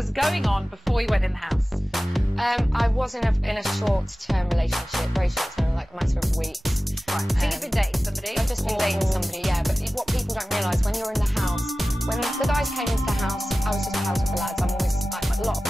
was going on before you went in the house? Um, I was in a, in a short-term relationship, very short-term, like a matter of weeks. Right. So you've been dating somebody? I've just been dating somebody, yeah. But what people don't realise, when you're in the house, when the guys came into the house, I was just a house with the lads. I'm always like locked.